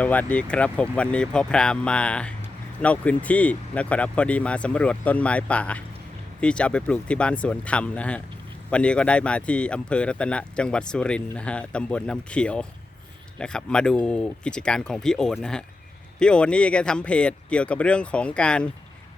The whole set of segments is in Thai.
สวัสดีครับผมวันนี้พ่อพรามมานอกพื้นที่นะครับพอดีมาสำรวจต้นไม้ป่า ที่จะเอาไปปลูกที่บ้านสวนธรรมนะฮะวันนี้ก็ได้มาที่อำเภอรัตนะจังหวัดสุรินทร์นะฮะตำบลน้ำเขียวนะครับมาดูกิจการของพี่โอนนะฮะพี่โอนนี่แกทำเพจเกี่ยวกับเรื่องของการ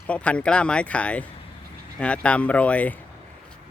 เพาะพันธุ์กล้าไม้ขายนะฮะตามรอย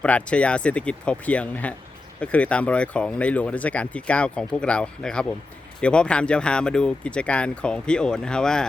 ปรัชญาเศรษฐกิจพอเพียงนะฮะก็คือตามรอยของในหลวงรัชกาลที่ 9 ของพวกเรานะครับผม เดี๋ยวพ่อพรามจะพามาดูกิจการของพี่โอนนะฮะว่า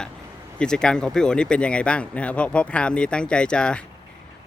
กิจการของพี่โอนนี่เป็นยังไงบ้างนะฮะเพราะพ่อพรามนี้ตั้งใจจะ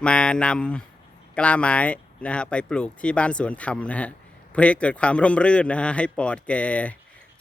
มานำกล้าไม้นะฮะไปปลูกที่บ้านสวนธรรมนะฮะเพื่อให้เกิดความร่มรื่นนะฮะให้ปลอดแก่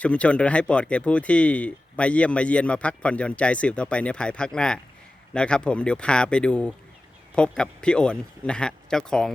ชุมชนหรือให้ปลอดแก่ผู้ที่มาเยี่ยมมาเยียนมาพักผ่อนหย่อนใจสืบต่อไปในภายภาคหน้านะครับผมเดี๋ยวพาไปดูพบกับพี่โอนนะฮะเจ้าของ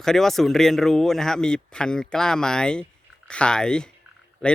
เขาเรียกว่าศูนย์เรียนรู้นะฮะมีพันกล้าไม้ขาย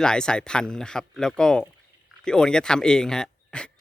หลาย ๆ สายพันธุ์นะครับ แล้วก็พี่โอนแกทำเองฮะ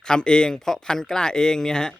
ทำเองเพราะพันธุ์กล้าเองเนี่ยฮะ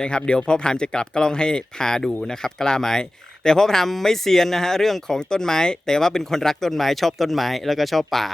นะครับเดี๋ยวพ่อพรามจะกลับกล้องให้พาดูนะครับกล้าไม้ แต่พ่อพรามไม่เซียนนะฮะเรื่องของต้นไม้ แต่ว่าเป็นคนรักต้นไม้ชอบต้นไม้แล้วก็ชอบป่า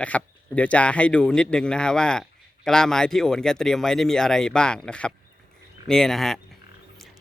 นะครับ เดี๋ยวจะให้ดูนิดนึงนะฮะว่ากล้าไม้พี่โอนแกเตรียมไว้นี่มีอะไรบ้างนะครับนี่นะฮะ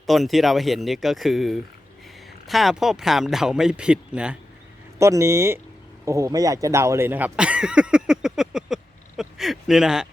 ต้นที่เราเห็นนี่ก็คือ ถ้าพ่อพรามเดาไม่ผิดนะ ต้นนี้ โอ้โห ไม่อยากจะเดาเลยนะครับ นี่นะฮะ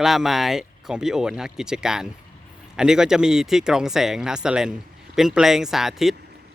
กล้าไม้ของพี่โอนนะกิจการ อันนี้ก็จะมีที่กรองแสงนะสเลนเป็นแปลงสาธิต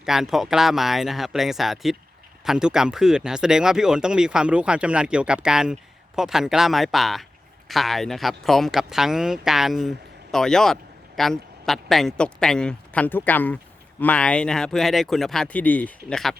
การเพาะกล้าไม้นะฮะแปลงสาธิตพันธุกรรมพืชนะแสดงว่าพี่โอนต้องมีความรู้ความชำนาญเกี่ยวกับการเพาะพันธุ์กล้าไม้ป่าขายนะครับ พร้อมกับทั้งการต่อยอด การตัดแต่งตกแต่งพันธุกรรมไม้นะฮะเพื่อให้ได้คุณภาพที่ดีนะครับ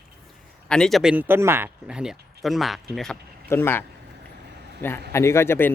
อันนี้จะเป็นต้นหมากนะฮะเนี่ยต้นหมากเห็นไหมครับ ต้นหมากนะฮะอันนี้ก็จะเป็น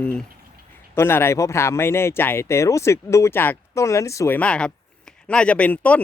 ต้นอะไรพ่อพรามไม่แน่ใจ แต่รู้สึกดูจากต้นแล้วนี่สวยมากครับ น่าจะเป็นต้น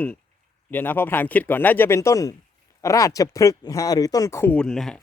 เดี๋ยวนะพ่อพรามคิดก่อนน่าจะเป็นต้นราชพฤกษ์ฮะหรือต้นคูนนะฮะ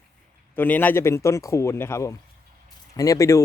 ตัวนี้น่าจะเป็นต้นคูนนะครับผมอันนี้ไปดู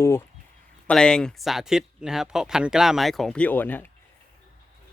แปลงสาธิตนะฮะเพาะพันธุ์กล้าไม้ของพี่โอนฮะ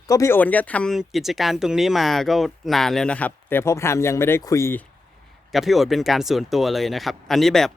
ก็พี่โอนก็ทำกิจการตรงนี้มาก็นานแล้วนะครับ แต่พ่อพรามยังไม่ได้คุย กับพี่โอดเป็นการส่วนตัวเลยนะครับ อันนี้แบบ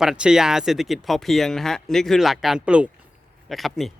ปรัชญาเศรษฐกิจพอเพียงนะฮะนี่คือหลักการปลูกนะครับนี่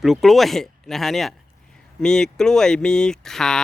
ปลูกกล้วยนะฮะเนี่ยมีกล้วยมีขา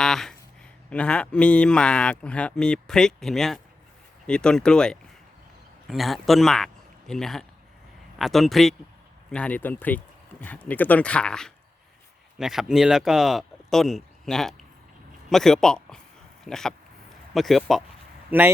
นะฮะมีหมากนะฮะมีพริกเห็นไหมฮะนี่ต้นกล้วยนะฮะต้นหมากเห็นไหมฮะอะต้นพริกนะฮะนี่ต้นพริกนี่ก็ต้นขานะครับนี่แล้วก็ต้นนะฮะมะเขือเปราะนะครับมะเขือเปราะ ใน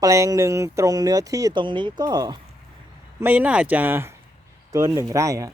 แปลงหนึ่งตรงเนื้อที่ตรงนี้ก็ไม่น่าจะเกินหนึ่งไร่ฮะ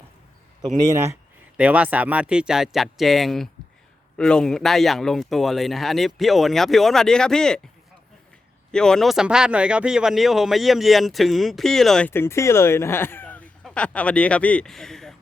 ตรงนี้นะ แต่ว่าสามารถที่จะจัดแจงลงได้อย่างลงตัวเลยนะฮะอันนี้พี่โอนครับพี่โอนสวัสดีครับพี่พี่โอนโน้สัมภาษณ์หน่อยครับพี่วันนี้โอ้โหมาเยี่ยมเยียนถึงพี่เลยถึงที่เลยนะฮะสวัสดีครับพี่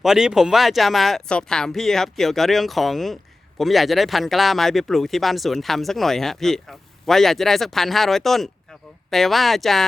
พอดีผมว่าจะมาสอบถามพี่ครับ เกี่ยวกับเรื่องของ ผมอยากจะได้พันกล้าไม้ไปปลูกที่บ้านสวนธรรมสักหน่อยฮะพี่ครับ ว่าอยากจะได้สักพันห้าร้อยต้น ครับผม แต่ว่าจะ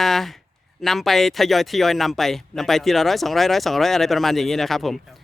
นำไปทยอยทยอยนำไปนำไปทีละร้อยสองร้อยร้อยสองร้อยอะไรประมาณอย่างนี้นะครับผมครับ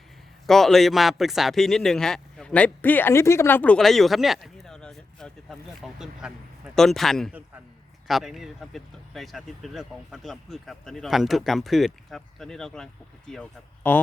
ก็เลยมาปรึกษาพี่นิดนึงฮะครับผม ไหนพี่อันนี้พี่กำลังปลูกอะไรอยู่ครับเนี่ย อันนี้เราเราจะเราจะทำเรื่องของต้นพันธุ์ะต้นพันธุ์ ต้นพันธุ์ ครับ แปลงนี้จะทำเป็นแปลงสาธิตเป็นเรื่องของพันธุกรรมพืชครับตอนนี้เราพันธุกรรมพืช ครับตอนนี้เรากำลังปลูกกระเจียวครับอ๋อ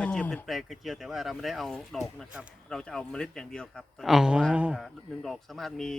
กระเจียวเป็นแปลงกระเจียวแต่ว่าเราไม่ได้เอาดอกนะครับ เราจะเอาเมล็ดอย่างเดียวครับตอนอ๋นี้อ เพราะว่าอ่าหนึ่งดอกสามารถมี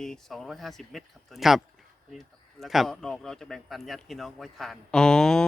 250 เม็ดครับตัวนี้ครับ ตัวนี้ครับแล้วครัก็บ ดอกเราจะแบ่งปันญาติพี่น้องไว้ทานอ๋อ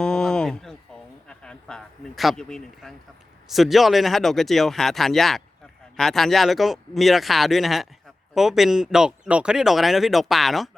เพราะว่าเป็นเรื่องของอาหารฝากหนึ่งครับปีจะมีหนึ่งครั้งครับสุดยอดเลยนะฮะ ดอกกระเจียวหาทานยาก ครับหาทานยากแล้วก็มีราคาด้วยนะฮะ ครับเพราะว่าเป็นดอกดอกเขาเรียกดอกอะไรนะพี่ดอกป่าเนาะ ด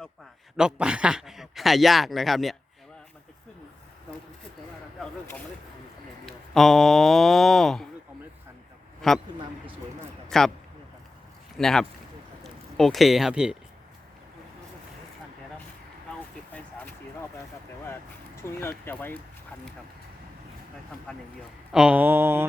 อกป่าดอกป่าครับดอกป่หายากนะครับเนี่ยแต่ว่ามันจะขึ้นเราจะขึ้นแต่ว่าเราจะเอาเรื่องของเมล็ดพันธุ์ทำอย่างเดียวอ๋อปลูกเรื่องของเมล็ดพันธุ์ครับครับขึ้นมามันจะสวยมากครับครับเนี่ยครับนะครับ โอเคครับพี่ พันธุ์แต่เราเราเก็บไปสามสี่รอบแล้วครับแต่ว่าช่วงนี้เราจะไว้พันธุ์ครับไว้ทำพันธุ์อย่างเดียวอ๋อ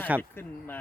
น่าครับจะขึ้นมา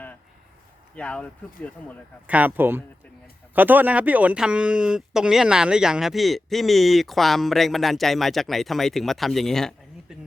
ยาวเลยพึบเดียวทั้งหมดเลยครับครับผมน่าจะเป็นงั้นครับขอโทษนะครับ พี่โอนทำตรงเนี้ยนานหรือยังครับพี่พี่มีความแรงบันดาลใจมาจากไหนทำไมถึงมาทำอย่างนี้ฮะ อันนี้เป็น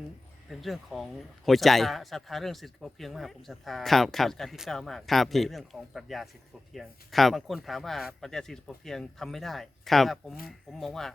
เป็นเรื่องของหัวใจศรัทธาศรัทธาเรื่องสิทธิพอเพียงมากผมศรัทธาครับครับชการที่เก้ามากครับพี่ ในเรื่องของปรัชญาสิทธิพอเพียง ครับ บางคนถามว่าปรัชญาสิทธิพอเพียงทำไม่ได้ครับ แต่ว่าผมผมมองว่า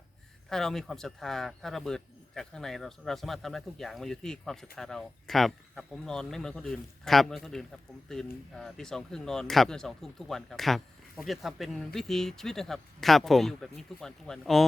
ถ้าเรามีความศรัทธาถ้าเราเบิดใจจากข้างในเราเราสามารถทำได้ทุกอย่างมันอยู่ที่ความศรัทธาเราครับ ครับผมนอนไม่เหมือนคนอื่นครับทำไม่เหมือนคนอื่นครับผมตื่นอ่าตีสองครึ่งนอนครับเกินสองทุ่มทุกวันครับ ครับ ผมจะทำเป็นวิธีชีวิตนะครับครับผม จะอยู่แบบนี้ทุกวันทุกวันอ๋อ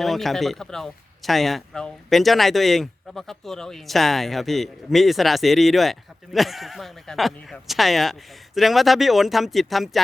จะไม่มีครับใครพี่บังคับเราใช่ฮะเราเป็นเจ้านายตัวเอง เราบังคับตัวเราเองใช่ครับพี่มีอิสระเสรีด้วย ครับจะมีความสุขมากในการทำนี้ครับใช่ฮะสุขครับแสดงว่าถ้าพี่โอนทำจิตทำใจ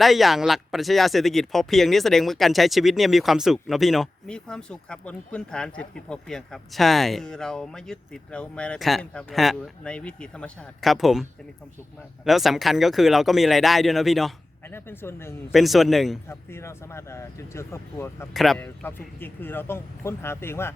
ได้อย่างหลักปรัชญาเศรษฐกิจพอเพียงนี่แสดงว่าการใช้ชีวิตเนี่ยมีความสุขเนาะพี่เนาะมีความสุขครับบนพื้นฐานเศรษฐกิจพอเพียงครับ ใช่ คือเราไม่ยึดติดเราไม่อะไรครัทั้บงสิ้นครับเราฮะ อยู่ในวิถีธรรมชาติครับผม จะมีความสุขมากครับแล้วสำคัญก็คือเราก็มีรายได้ด้วยเนาะพี่เนาะอันนั้น เป็นส่วนหนึ่งเป็นส่วนหนึ่ง ครับที่เราสามารถอ่าจุนเจือครอบครัวครับครับ แต่ความสุขจริงๆคือเราต้องค้นหาตัวเองว่า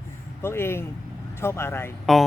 ตัวเองชอบอะไรอ๋อ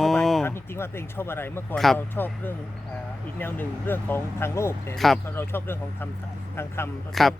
ชอบอะไรถามจริงๆว่าตัวเองชอบอะไรเมื่อก่อนครับเราชอบเรื่องอ่าอีกแนวหนึ่งเรื่องของทางโลกแต่ครับเราชอบเรื่องของธรรมทางธรรมครับ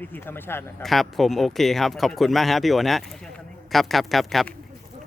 วิธีธรรมชาตินะครัครับผมโอเคครับ ขอบคุณมากฮะพี่โอนฮะ มาเชิญท่านนี้ ครับครับครับครับ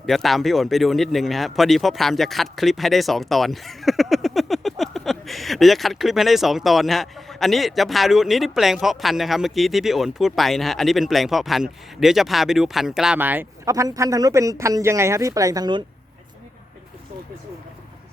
เดี๋ยวตามพี่โอนไปดูนิดนึงนะฮะพอดีพ่อพรามจะคัดคลิปให้ได้สองตอน เดี๋ยวจะคัดคลิปให้ได้สองตอนนะฮะ อันนี้จะพาดูนี่ที่แปลงเพาะพันธุ์นะครับ เมื่อกี้ที่พี่โอนพูดไปนะฮะ อันนี้เป็นแปลงเพาะพันธุ์ เดี๋ยวจะพาไปดูพันธุ์กล้าไม้ เอาพันธุ์พันธุ์ทางนู้นเป็นพันธุ์ยังไงครับพี่แปลงทางนู้น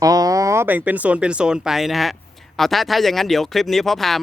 อ๋อ แบ่งเป็นโซนเป็นโซนไปนะฮะ เอาถ้าถ้าอย่างนั้นเดี๋ยวคลิปนี้พ่อพาม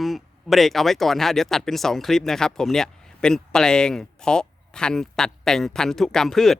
เบรกเอาไว้ก่อนฮะ เดี๋ยวตัดเป็น 2 คลิปนะครับผมเนี่ย เป็นแปลงเพาะพันธุ์ตัดแต่งพันธุกรรมพืช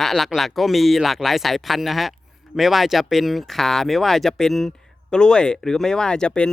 ฮะหลักๆก็มีหลากหลายสายพันธุ์นะฮะ ไม่ว่าจะเป็นขาไม่ว่าจะเป็น กล้วย หรือไม่ว่าจะเป็น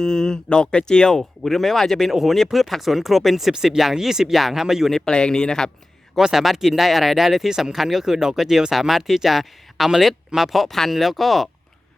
ดอกกระเจียว หรือไม่ว่าจะเป็นโอ้โหนี่พืชผักสวนครัวเป็น 10บสอย่าง 20 อย่างฮะมาอยู่ในแปลงนี้นะครับก็สามารถกินได้อะไรได้และที่สำคัญก็คือดอกกระเจียวสามารถที่จะเอาเมล็ดมาเพาะพันธุ์แล้วก็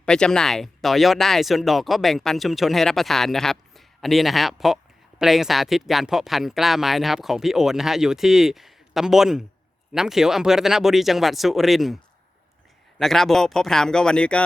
ไปจำหน่ายต่อยอดได้ส่วนดอกก็แบ่งปันชุมชนให้รับประทานนะครับ อันนี้นะฮะเพาะแปลงสาธิตการเพาะพันธุ์กล้าไม้นะครับของพี่โอนนะฮะอยู่ที่ตำบลน้ำเขียวอำเภอรัตนบุรีจังหวัดสุรินทร์นะครับพ่อพรามก็วันนี้ก็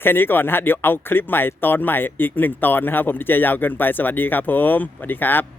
แค่นี้ก่อนนะฮะเดี๋ยวเอาคลิปใหม่ตอนใหม่อีกหนึ่งตอนนะครับผมดีเจยาวเกินไปสวัสดีครับผมสวัสดีครับ